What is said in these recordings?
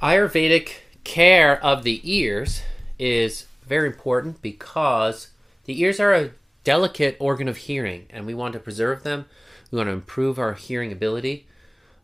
Ayurvedic care of the ears is very important because the ears are a delicate organ of hearing and we want to preserve them. We want to improve our hearing ability.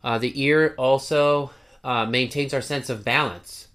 Uh, the ear also uh, maintains our sense of balance.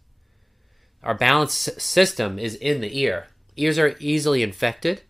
Our balance system is in the ear. Ears are easily infected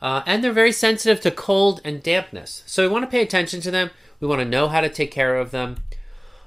uh, and they're very sensitive to cold and dampness. So we want to pay attention to them. We want to know how to take care of them.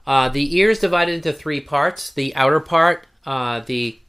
Uh, the ear is divided into three parts the outer part, uh, the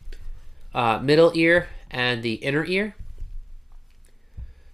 uh, middle ear, and the inner ear.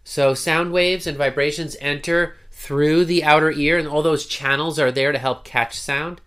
So sound waves and vibrations enter through the outer ear, and all those channels are there to help catch sound.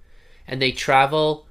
And they travel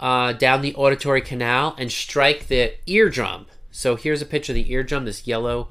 uh, down the auditory canal and strike the eardrum. So here's a picture of the eardrum, this yellow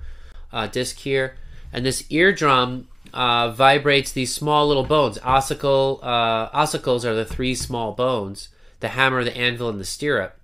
uh, disc here. And this eardrum uh, vibrates these small little bones. Ossicle, uh, ossicles are the three small bones the hammer, the anvil, and the stirrup.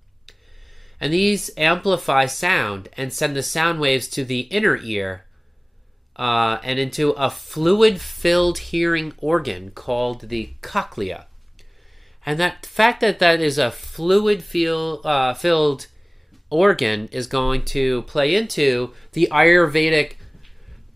And these amplify sound and send the sound waves to the inner ear uh, and into a fluid filled hearing organ called the cochlea. And that fact that that is a fluid feel, uh, filled organ is going to play into the Ayurvedic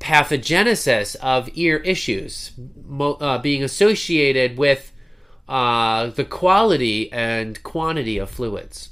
pathogenesis of ear issues uh, being associated with uh, the quality and quantity of fluids.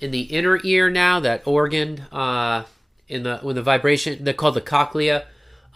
In the inner ear now, that organ uh, in the when the vibration they're called the cochlea,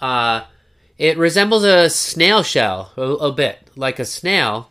uh, it resembles a snail shell a, a bit like a snail,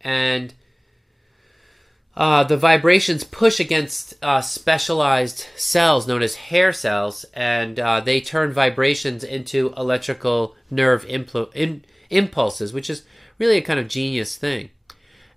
and uh, the vibrations push against uh, specialized cells known as hair cells, and uh, they turn vibrations into electrical nerve impl- in- impulses, which is really a kind of genius thing.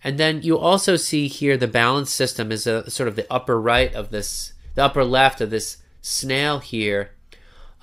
And then you also see here the balance system is a sort of the upper right of this, the upper left of this snail here.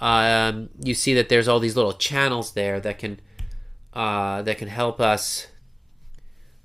Um, you see that there's all these little channels there that can uh, that can help us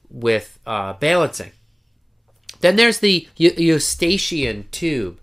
with uh, balancing. Then there's the eustachian tube.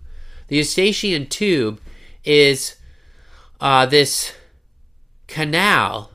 The eustachian tube is uh, this canal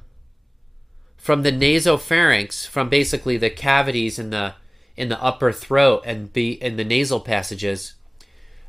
from the nasopharynx, from basically the cavities in the in the upper throat and be in the nasal passages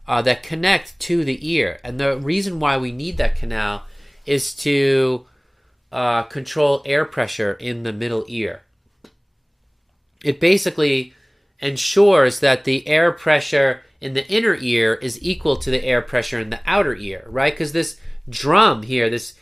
uh, that connect to the ear. And the reason why we need that canal is to uh, control air pressure in the middle ear. It basically ensures that the air pressure in the inner ear is equal to the air pressure in the outer ear, right? Because this drum here, this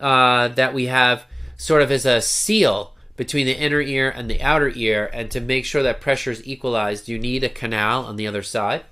uh, that we have sort of as a seal between the inner ear and the outer ear, and to make sure that pressure is equalized, you need a canal on the other side.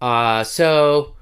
Uh, so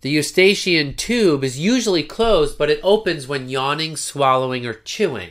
the eustachian tube is usually closed, but it opens when yawning, swallowing, or chewing.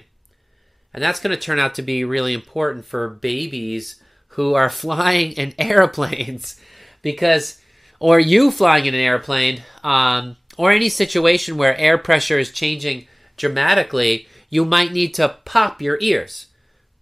And that's going to turn out to be really important for babies who are flying in airplanes because, or you flying in an airplane, um, or any situation where air pressure is changing dramatically, you might need to pop your ears.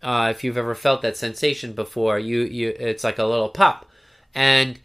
Uh, if you've ever felt that sensation before, you, you it's like a little pop. And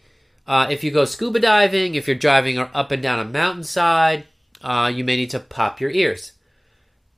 uh, if you go scuba diving, if you're driving up and down a mountainside, uh, you may need to pop your ears.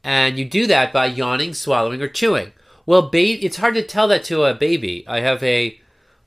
And you do that by yawning, swallowing, or chewing. Well, ba- it's hard to tell that to a baby. I have a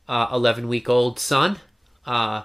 11 uh, week old son, uh,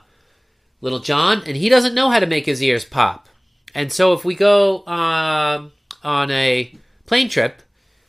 little John, and he doesn't know how to make his ears pop. And so if we go um, on a plane trip,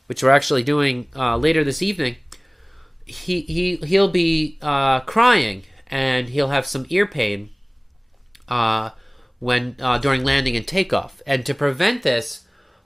which we're actually doing uh, later this evening, he he he'll be uh, crying and he'll have some ear pain uh, when during landing and takeoff. And to prevent this,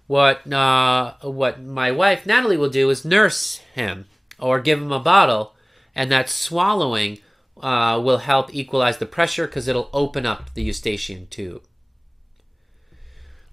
what uh, what my wife Natalie will do is nurse him or give him a bottle, and that swallowing uh, will help equalize the pressure because it'll open up the eustachian tube.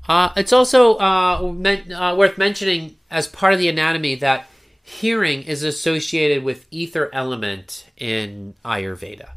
Uh, it's also uh, uh, worth mentioning as part of the anatomy that hearing is associated with ether element in Ayurveda.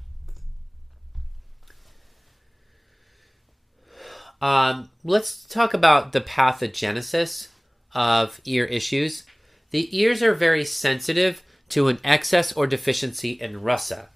Um, let's talk about the pathogenesis of ear issues. The ears are very sensitive to an excess or deficiency in rasa.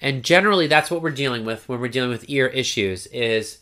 And generally, that's what we're dealing with when we're dealing with ear issues is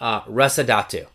uh, rasa dhatu.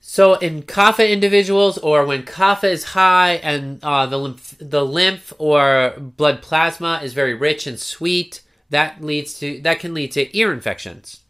So in kapha individuals, or when kapha is high and uh, the lymph, the lymph or blood plasma is very rich and sweet, that leads to that can lead to ear infections.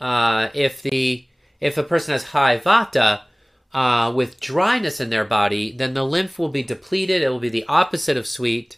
Uh, if the if a person has high vata uh, with dryness in their body, then the lymph will be depleted. It will be the opposite of sweet,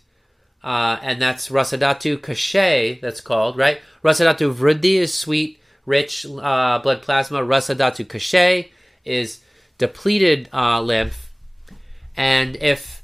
uh, and that's rasadhatu kshaya. That's called right. Rasadhatu vriddhi is sweet, rich uh, blood plasma. Rasadhatu kshaya is depleted uh, lymph, and if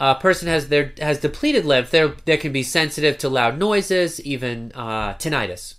a person has their has depleted lymph, they they can be sensitive to loud noises, even uh, tinnitus,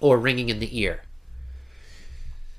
or ringing in the ear.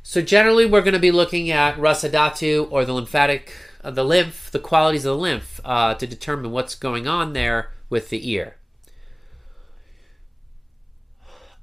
So generally, we're going to be looking at rasadhatu or the lymphatic, uh, the lymph, the qualities of the lymph uh, to determine what's going on there with the ear.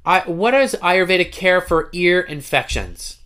I, what is Ayurvedic care for ear infections?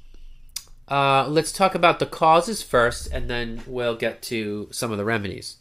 Uh, let's talk about the causes first, and then we'll get to some of the remedies.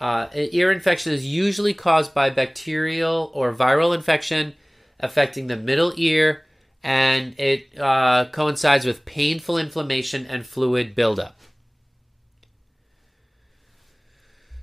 Uh, ear infection is usually caused by bacterial or viral infection affecting the middle ear, and it uh, coincides with painful inflammation and fluid buildup.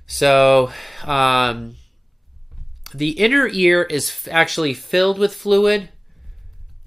So, um, the inner ear is f- actually filled with fluid,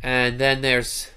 and then there's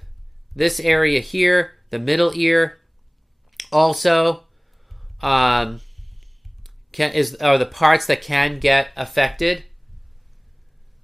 this area here, the middle ear, also um, can is are the parts that can get affected.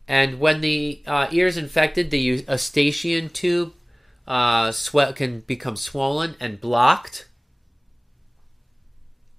And when the uh, ear is infected, the eustachian tube uh, swe- can become swollen and blocked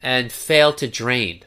and fail to drain.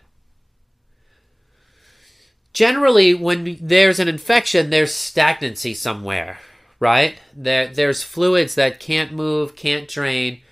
Generally, when there's an infection, there's stagnancy somewhere, right? There, there's fluids that can't move, can't drain,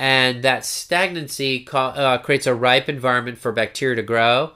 and that stagnancy uh, creates a ripe environment for bacteria to grow.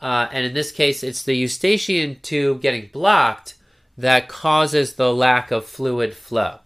Uh, and in this case, it's the eustachian tube getting blocked that causes the lack of fluid flow.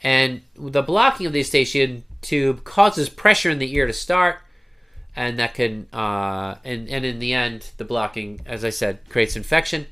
And the blocking of the eustachian tube causes pressure in the ear to start, and that can, uh, and, and in the end, the blocking, as I said, creates infection.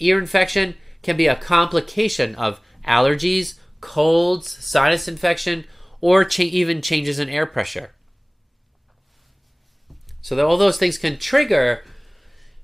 Ear infection can be a complication of allergies, colds, sinus infection, or cha- even changes in air pressure. So that all those things can trigger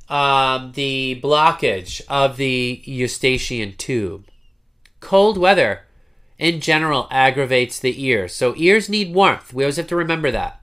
um, the blockage of the eustachian tube. Cold weather, in general, aggravates the ears. So ears need warmth. We always have to remember that.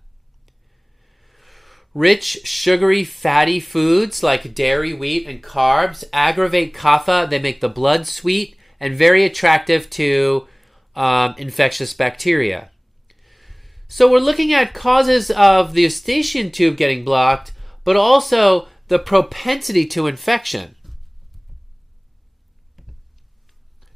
Rich, sugary, fatty foods like dairy, wheat, and carbs aggravate kapha. They make the blood sweet and very attractive to um, infectious bacteria. So we're looking at causes of the eustachian tube getting blocked, but also the propensity to infection.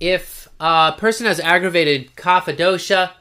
If a person has aggravated kapha dosha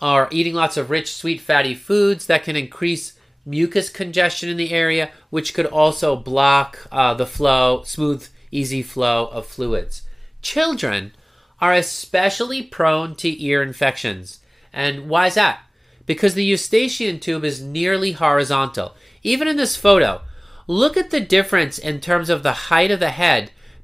or eating lots of rich, sweet, fatty foods, that can increase mucus congestion in the area, which could also block uh, the flow, smooth, easy flow of fluids. Children are especially prone to ear infections. And why is that? Because the eustachian tube is nearly horizontal. Even in this photo, look at the difference in terms of the height of the head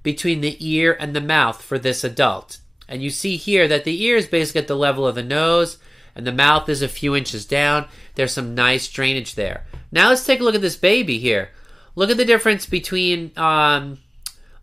between the ear and the mouth for this adult. And you see here that the ear is basically at the level of the nose, and the mouth is a few inches down. There's some nice drainage there. Now let's take a look at this baby here. Look at the difference between um,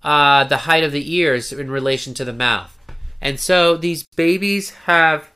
uh, the height of the ears in relation to the mouth. And so these babies have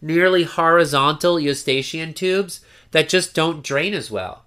nearly horizontal eustachian tubes that just don't drain as well.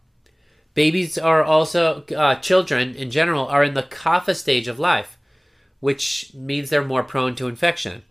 Babies are also, uh, children in general, are in the kapha stage of life, which means they're more prone to infection.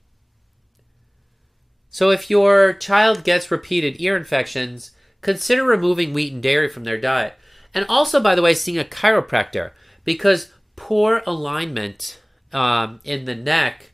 So if your child gets repeated ear infections, consider removing wheat and dairy from their diet. And also, by the way, seeing a chiropractor because poor alignment um, in the neck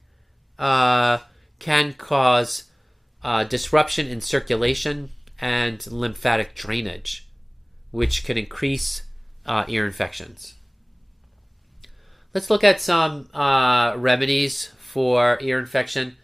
uh, can cause uh, disruption in circulation and lymphatic drainage, which can increase uh, ear infections. Let's look at some uh, remedies for ear infection.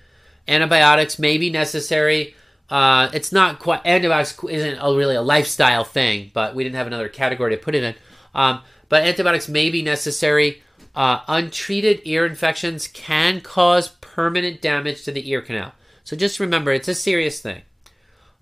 Antibiotics may be necessary. Uh, it's not quite antibiotics isn't a, really a lifestyle thing, but we didn't have another category to put it in. Um, but antibiotics may be necessary Uh, untreated ear infections can cause permanent damage to the ear canal. So just remember, it's a serious thing.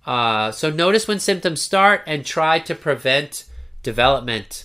Uh, so notice when symptoms start and try to prevent development.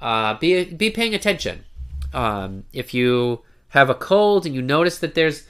Uh, be be paying attention. Um, if you have a cold and you notice that there's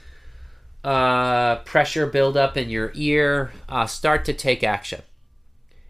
uh, pressure buildup in your ear, uh, start to take action.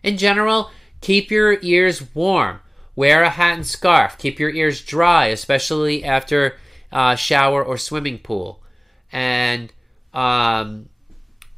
In general, keep your ears warm. Wear a hat and scarf. Keep your ears dry, especially after uh, shower or swimming pool, and um,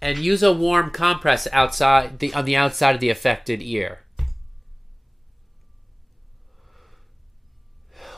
and use a warm compress outside the on the outside of the affected ear.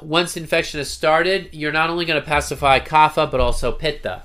Once infection has started, you're not only going to pacify kapha but also pitta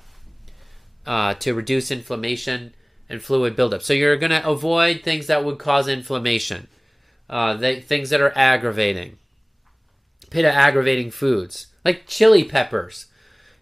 uh, to reduce inflammation and fluid buildup. So you're going to avoid things that would cause inflammation, uh, they, things that are aggravating, pitta aggravating foods like chili peppers.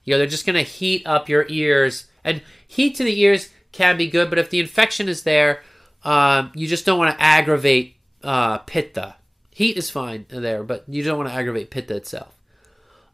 You know, they're just going to heat up your ears, and heat to the ears can be good, but if the infection is there, um, you just don't want to aggravate uh, pitta. Heat is fine there, but you don't want to aggravate pitta itself.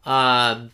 Um,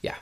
yeah.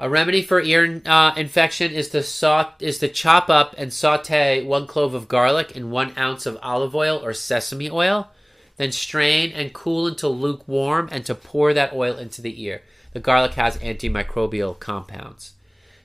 A remedy for ear uh, infection is to saut- is to chop up and saute one clove of garlic in one ounce of olive oil or sesame oil. Then strain and cool until lukewarm, and to pour that oil into the ear. The garlic has antimicrobial compounds.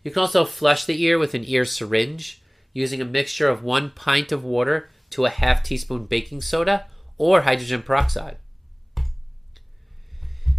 You can also flush the ear with an ear syringe using a mixture of one pint of water to a half teaspoon baking soda or hydrogen peroxide.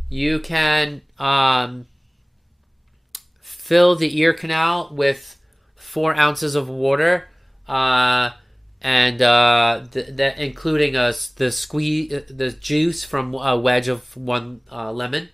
You can um, fill the ear canal with four ounces of water, uh, and uh, th- that including a, the squeeze the juice from a wedge of one uh, lemon,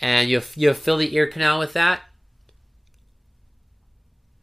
and you you fill the ear canal with that.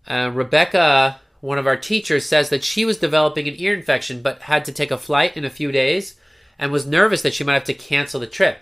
Uh, Rebecca, one of our teachers, says that she was developing an ear infection but had to take a flight in a few days and was nervous that she might have to cancel the trip.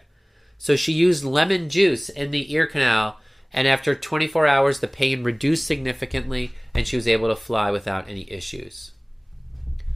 So she used lemon juice in the ear canal, and after 24 hours, the pain reduced significantly and she was able to fly without any issues.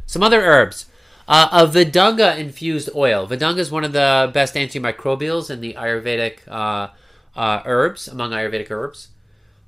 Some other herbs. Uh, a Vidanga infused oil. Vidanga is one of the best antimicrobials in the Ayurvedic uh, uh, herbs, among Ayurvedic herbs.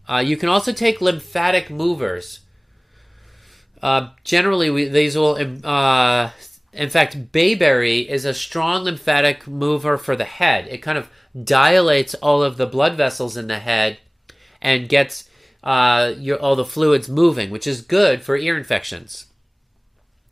Uh, you can also take lymphatic movers. Uh, generally, we, these will, uh, in fact, bayberry is a strong lymphatic mover for the head. It kind of dilates all of the blood vessels in the head and gets uh, your, all the fluids moving, which is good for ear infections.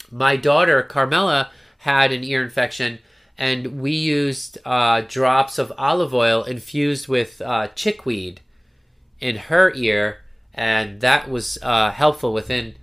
My daughter, Carmela, had an ear infection, and we used uh, drops of olive oil infused with uh, chickweed in her ear, and that was uh, helpful within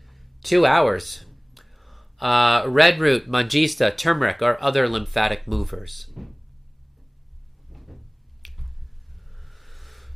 two hours. Uh, red root, manjistha, turmeric are other lymphatic movers.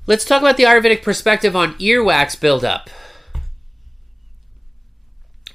Let's talk about the Ayurvedic perspective on earwax buildup.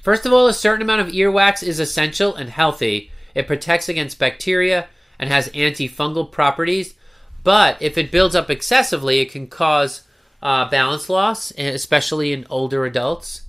First of all, a certain amount of earwax is essential and healthy. It protects against bacteria and has antifungal properties, but if it builds up excessively, it can cause uh, balance loss, especially in older adults.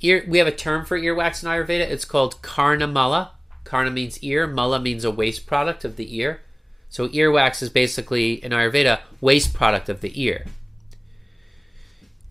Ear, we have a term for earwax in Ayurveda. It's called karna mala. Karna means ear. Mala means a waste product of the ear. So earwax is basically in Ayurveda waste product of the ear.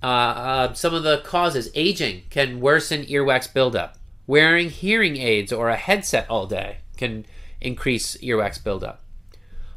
Uh, uh, some of the causes aging can worsen earwax buildup. Wearing hearing aids or a headset all day can increase earwax buildup.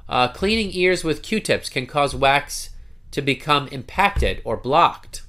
Uh, cleaning ears with Q-tips can cause wax to become impacted or blocked.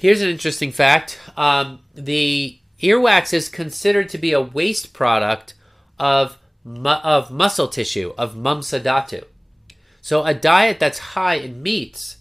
Here's an interesting fact um, the earwax is considered to be a waste product of, mu- of muscle tissue, of mamsadhatu. So, a diet that's high in meats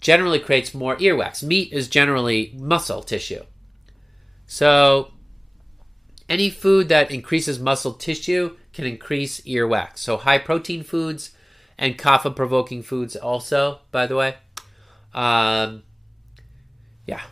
generally creates more earwax. Meat is generally muscle tissue. So, any food that increases muscle tissue can increase earwax. So high protein foods and kapha provoking foods also, by the way. Um, yeah.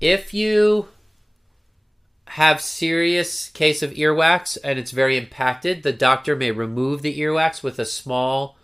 If you have serious case of earwax and it's very impacted, the doctor may remove the earwax with a small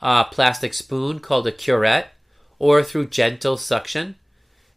uh, plastic spoon called a curette or through gentle suction.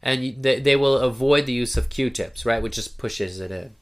And they, they will avoid the use of Q-tips, right, which just pushes it in.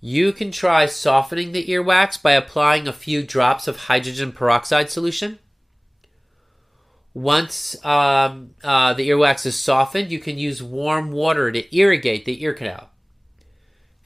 You can try softening the earwax by applying a few drops of hydrogen peroxide solution. Once um, uh, the earwax is softened, you can use warm water to irrigate the ear canal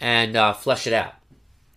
and uh, flush it out.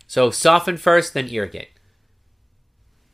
So soften first, then irrigate.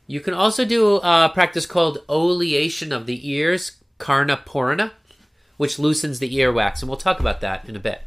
You can also do a practice called oleation of the ears, karna purana, which loosens the earwax, and we'll talk about that in a bit.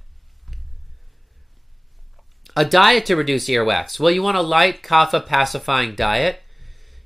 A diet to reduce earwax. Well, you want a light kapha pacifying diet.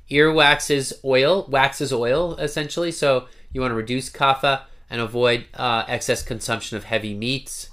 Earwax is oil, wax is oil essentially, so you want to reduce kapha and avoid uh, excess consumption of heavy meats.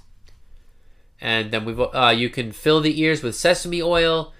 And then we've uh, you can fill the ears with sesame oil.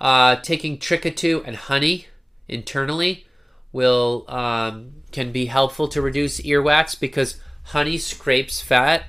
Uh, taking Trikatu and honey internally will um, can be helpful to reduce earwax because honey scrapes fat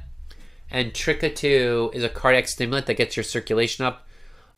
and Trikatu is a cardiac stimulant that gets your circulation up.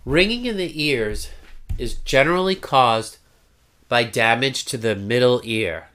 Ringing in the ears is generally caused by damage to the middle ear.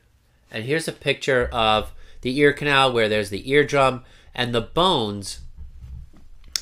And here's a picture of the ear canal where there's the eardrum and the bones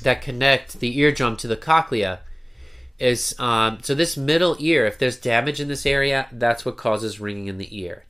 that connect the eardrum to the cochlea is um, so this middle ear if there's damage in this area that's what causes ringing in the ear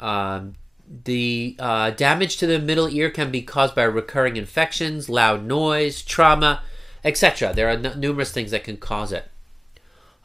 um, the uh, damage to the middle ear can be caused by recurring infections, loud noise, trauma, etc. There are n- numerous things that can cause it.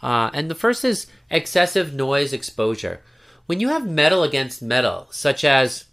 Uh, and the first is excessive noise exposure. When you have metal against metal, such as,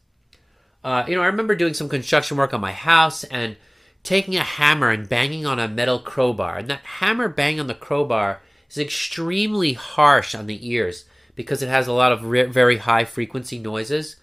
uh, you know, I remember doing some construction work on my house and taking a hammer and banging on a metal crowbar. And that hammer bang on the crowbar is extremely harsh on the ears because it has a lot of re- very high frequency noises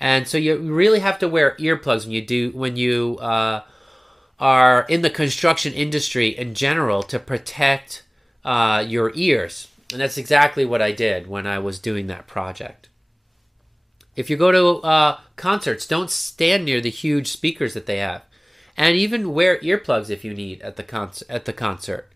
and so you really have to wear earplugs when you do when you uh, are in the construction industry in general to protect uh, your ears. And that's exactly what I did when I was doing that project. If you go to uh, concerts, don't stand near the huge speakers that they have, and even wear earplugs if you need at the con- at the concert.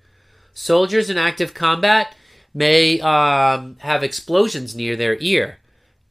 Soldiers in active combat may um, have explosions near their ear,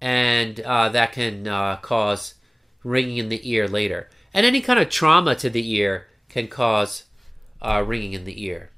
and uh, that can uh, cause ringing in the ear later. And any kind of trauma to the ear can cause uh, ringing in the ear.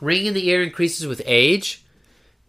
Ringing in the ear increases with age.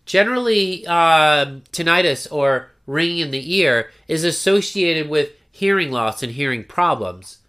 Generally, um, tinnitus or ringing in the ear is associated with hearing loss and hearing problems.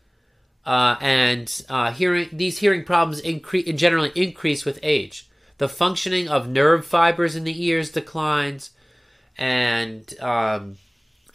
Uh, and uh, hearing these hearing problems increase generally increase with age. The functioning of nerve fibers in the ears declines and um,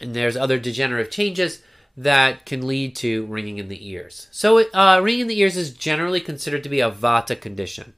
and there's other degenerative changes that can lead to ringing in the ears. So, uh, ringing in the ears is generally considered to be a vata condition.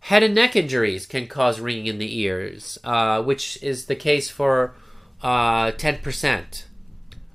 Head and neck injuries can cause ringing in the ears, uh, which is the case for uh, 10%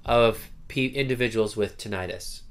of individuals with tinnitus.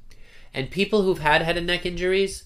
And people who've had head and neck injuries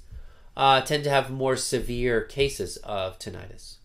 uh, tend to have more severe cases of tinnitus.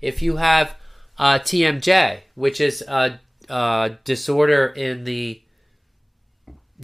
If you have uh, TMJ, which is a, a, disorder in the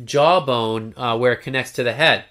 jawbone uh, where it connects to the head,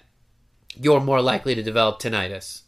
you're more likely to develop tinnitus.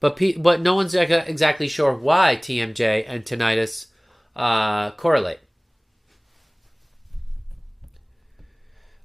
But pe- but no one's exactly sure why TMJ and tinnitus uh, correlate.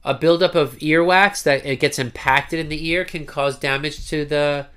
A buildup of earwax that it gets impacted in the ear can cause damage to the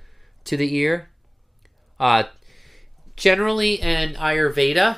to the ear. Uh, generally in Ayurveda,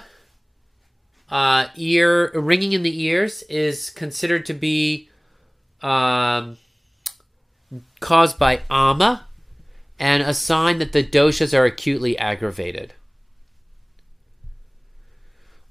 uh, ear ringing in the ears is considered to be um, caused by ama and a sign that the doshas are acutely aggravated.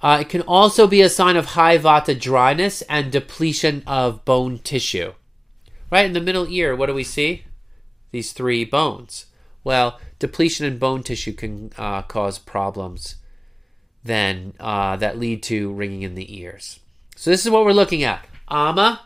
Uh, it can also be a sign of high vata dryness and depletion of bone tissue. Right in the middle ear, what do we see? These three bones. Well, depletion in bone tissue can uh, cause problems then uh, that lead to ringing in the ears. So this is what we're looking at: ama,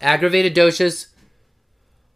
aggravated doshas,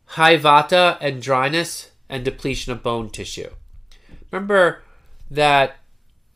high vata and dryness, and depletion of bone tissue. Remember that.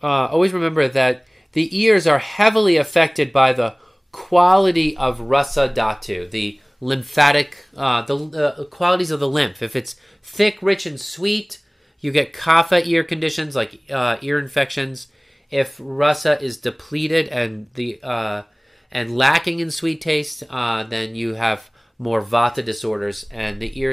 Uh, always remember that the ears are heavily affected by the quality of rasa dhatu, the lymphatic, uh, the uh, qualities of the lymph. If it's thick, rich, and sweet, You get kapha ear conditions like uh, ear infections. If rasa is depleted and the uh, and lacking in sweet taste, uh, then you have more vata disorders, and the ear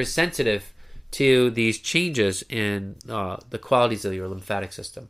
is sensitive to these changes in uh, the qualities of your lymphatic system.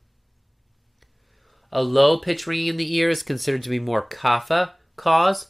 A low pitch ringing in the ear is considered to be more kapha cause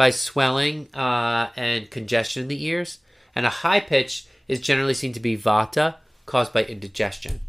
by swelling uh, and congestion in the ears, and a high pitch is generally seen to be vata caused by indigestion.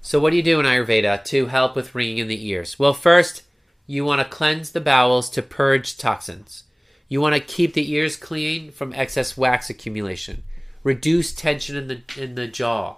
So, what do you do in Ayurveda to help with ringing in the ears? Well, first, you want to cleanse the bowels to purge toxins. You want to keep the ears clean from excess wax accumulation. Reduce tension in the in the jaw.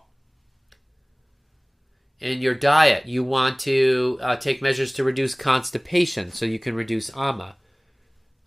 In your diet, you want to uh, take measures to reduce constipation, so you can reduce ama.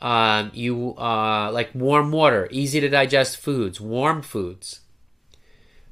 Um, you uh, like warm water, easy to digest foods, warm foods,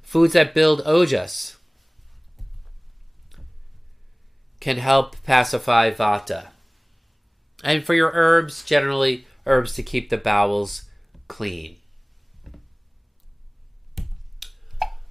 foods that build ojas can help pacify vata. And for your herbs, generally herbs to keep the bowels clean.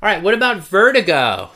All right, what about vertigo?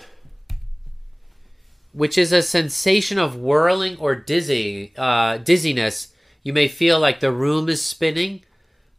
Which is a sensation of whirling or dizzy, uh, dizziness. You may feel like the room is spinning.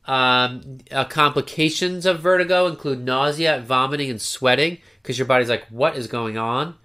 Um, uh, complications of vertigo include nausea, vomiting, and sweating because your body's like, what is going on?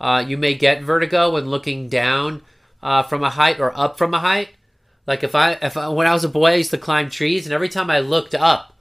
Uh, you may get vertigo when looking down uh, from a height or up from a height. Like if I, if I, when I was a boy, I used to climb trees, and every time I looked up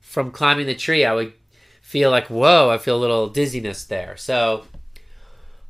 from climbing the tree, I would feel like, whoa, I feel a little dizziness there. So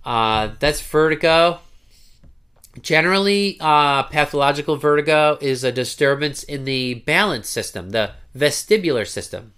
uh, that's vertigo. Generally, uh, pathological vertigo is a disturbance in the balance system, the vestibular system.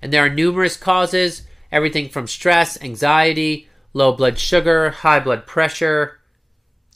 And there are numerous causes everything from stress, anxiety, low blood sugar, high blood pressure,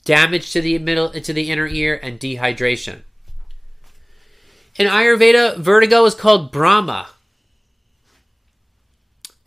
damage to the middle to the inner ear, and dehydration. In Ayurveda, vertigo is called Bhrama.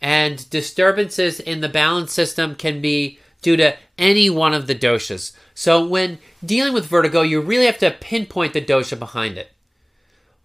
And disturbances in the balance system can be due to any one of the doshas. So when dealing with vertigo, you really have to pinpoint the dosha behind it.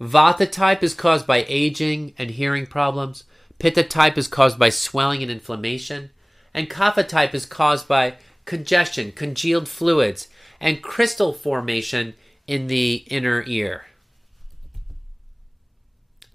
Vata type is caused by aging and hearing problems. Pitta type is caused by swelling and inflammation. And Kapha type is caused by congestion, congealed fluids, and crystal formation in the inner ear.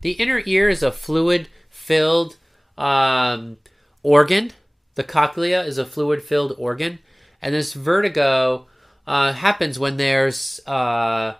The inner ear is a fluid filled um, organ. The cochlea is a fluid filled organ. And this vertigo uh, happens when there's uh,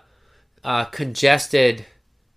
uh, congested,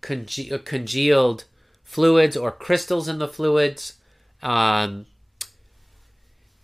conge- uh, congealed fluids or crystals in the fluids. Um,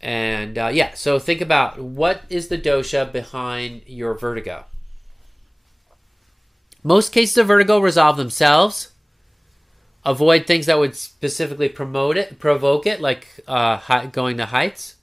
and uh, yeah, so think about what is the dosha behind your vertigo. Most cases of vertigo resolve themselves. Avoid things that would specifically promote it, provoke it, like uh, going to heights.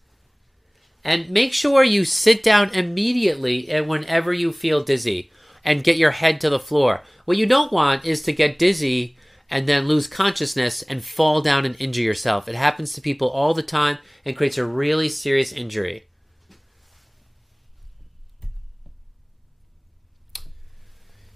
And make sure you sit down immediately and whenever you feel dizzy and get your head to the floor. What you don't want is to get dizzy and then lose consciousness and fall down and injure yourself. It happens to people all the time and creates a really serious injury.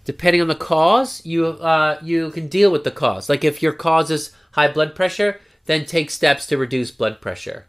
Depending on the cause, you uh, you can deal with the cause. Like if your cause is high blood pressure, then take steps to reduce blood pressure.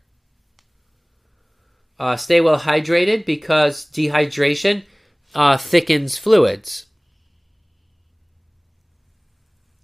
Uh, stay well hydrated because dehydration uh, thickens fluids.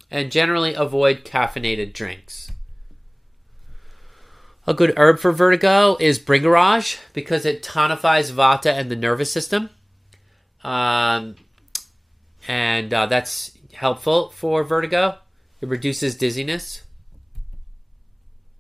And generally avoid caffeinated drinks. A good herb for vertigo is Bhringaraj because it tonifies vata and the nervous system. Um, and uh, that's helpful for vertigo. It reduces dizziness.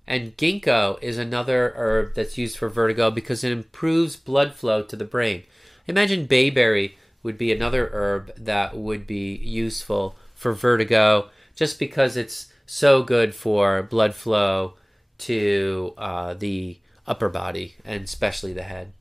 And ginkgo is another herb that's used for vertigo because it improves blood flow to the brain. Imagine bayberry would be another herb that would be useful for vertigo just because it's so good for blood flow to uh, the upper body and especially the head.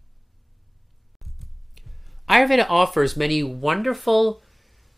Ayurveda offers many wonderful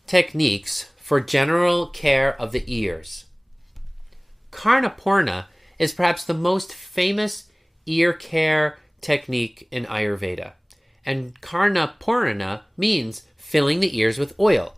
techniques for general care of the ears. Karnapurna is perhaps the most famous ear care technique in Ayurveda, and Karnapurna means filling the ears with oil.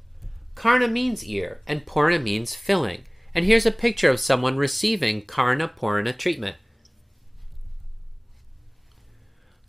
Karna means ear, and Purna means filling. And here's a picture of someone receiving Karnapurna treatment.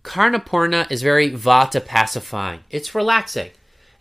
Karnapurna is very vata pacifying. It's relaxing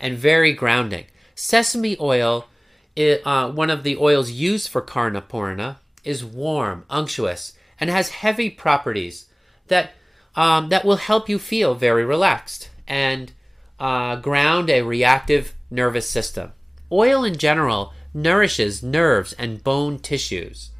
and very grounding. Sesame oil, uh, one of the oils used for Karnapurna, is warm, unctuous, and has heavy properties that um, that will help you feel very relaxed and uh, ground a reactive nervous system. Oil in general nourishes nerves and bone tissues,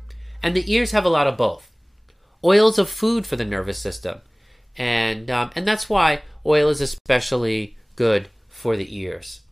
and the ears have a lot of both. Oil's a food for the nervous system, and um, and that's why oil is especially good for the ears.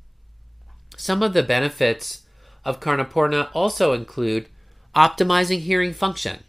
Some of the benefits of Karnapurna also include optimizing hearing function,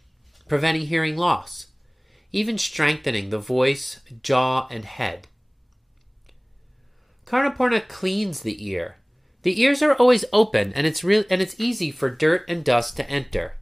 preventing hearing loss, even strengthening the voice, jaw, and head. Karnapurna cleans the ear. The ears are always open and it's real and it's easy for dirt and dust to enter.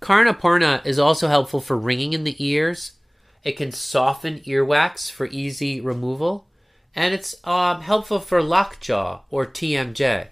Karnapurna is also helpful for ringing in the ears. It can soften earwax for easy removal, and it's um, helpful for lockjaw or TMJ.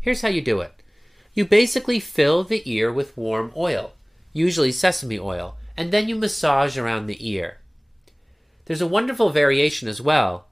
Here's how you do it you basically fill the ear with warm oil, usually sesame oil, and then you massage around the ear. There's a wonderful variation as well,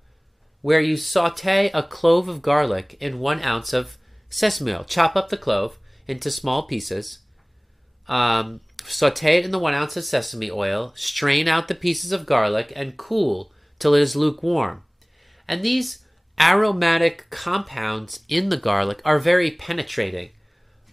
where you saute a clove of garlic in one ounce of sesame oil. Chop up the clove into small pieces, um, saute it in the one ounce of sesame oil, strain out the pieces of garlic, and cool till it is lukewarm. And these aromatic compounds in the garlic are very penetrating.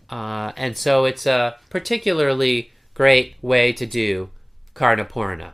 Uh, and so it's a particularly great way to do Karnapurna.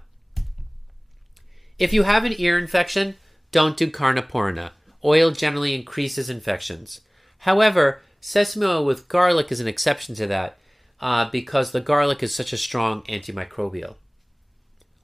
If you have an ear infection, don't do Karnapurna. Oil generally increases infections. However, sesame oil with garlic is an exception to that uh, because the garlic is such a strong antimicrobial.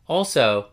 Also,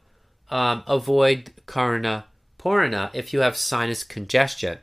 um, avoid Karna Purana if you have sinus congestion.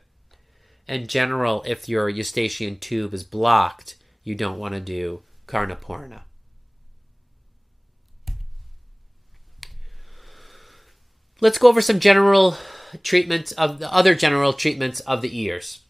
In general, if your eustachian tube is blocked, you don't want to do Karnapurna. Let's go over some general treatments of the other general treatments of the ears.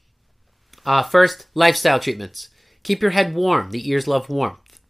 Uh, first, lifestyle treatments. Keep your head warm. The ears love warmth.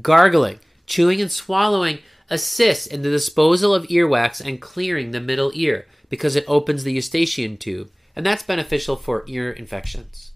Gargling, chewing and swallowing assists in the disposal of earwax and clearing the middle ear because it opens the eustachian tube, and that's beneficial for ear infections.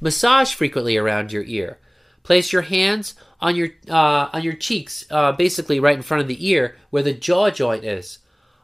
Massage frequently around your ear. Place your hands on your uh, on your cheeks, uh, basically right in front of the ear where the jaw joint is.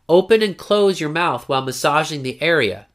Open and close your mouth while massaging the area.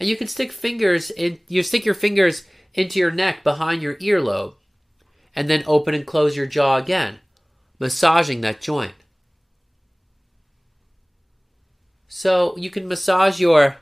And you can stick fingers in you stick your fingers into your neck behind your earlobe and then open and close your jaw again massaging that joint. So you can massage your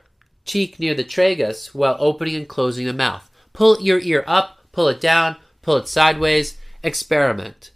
cheek near the tragus while opening and closing the mouth. Pull your ear up, pull it down, pull it sideways, experiment.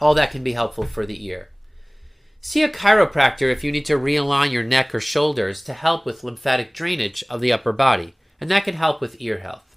All that can be helpful for the ear. See a chiropractor if you need to realign your neck or shoulders to help with lymphatic drainage of the upper body, and that can help with ear health.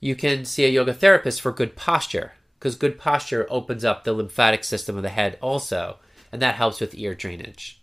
You can see a yoga therapist for good posture because good posture opens up the lymphatic system of the head also, and that helps with ear drainage.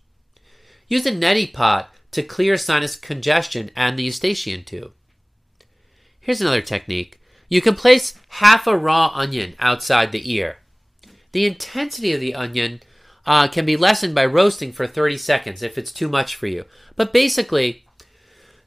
Use a neti pot to clear sinus congestion and the eustachian tube. Here's another technique. You can place half a raw onion outside the ear. The intensity of the onion uh, can be lessened by roasting for 30 seconds if it's too much for you. But basically,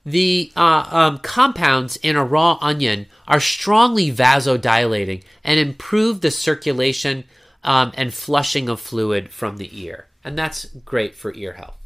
the uh, um, compounds in a raw onion are strongly vasodilating and improve the circulation um, and flushing of fluid from the ear. And that's great for ear health.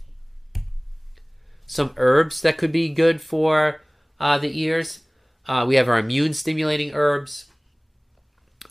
Some herbs that could be good for uh, the ears. Uh, we have our immune stimulating herbs.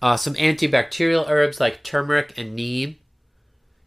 Uh, some antibacterial herbs like turmeric and neem.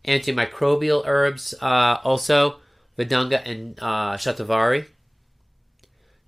Antimicrobial herbs uh, also, Vidanga and uh, Shatavari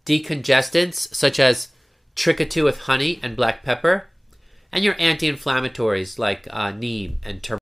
decongestants such as Trikatu with honey and black pepper, and your anti-inflammatories like uh, neem and turmeric.